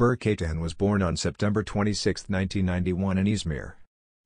Berk Atan was born on September 26, 1991 in Izmir.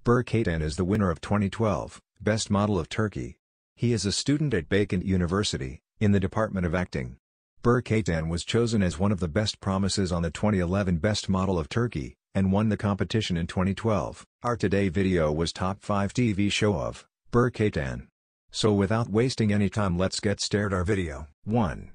Berk Atan is the winner of 2012 Best Model of Turkey. He is a student at Beykent University, in the Department of Acting. Berk Atan was chosen as one of the best promises on the 2011 Best Model of Turkey, and won the competition in 2012. Our Today video was Top 5 TV show of Berk Atan. So without wasting any time let's get started our video. 1.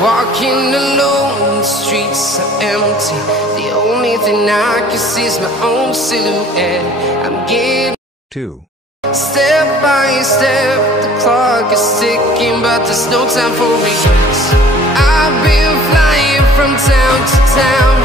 Walking alone, the streets are empty. The only thing I can see is my own silhouette. I'm getting 2. step by step. The clock is ticking, but there's no time for regrets. I've been flying from town to town,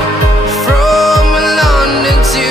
from London to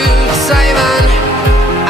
Taiwan.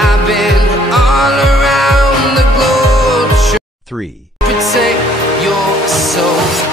I've been all around the globe. 3. protect your soul.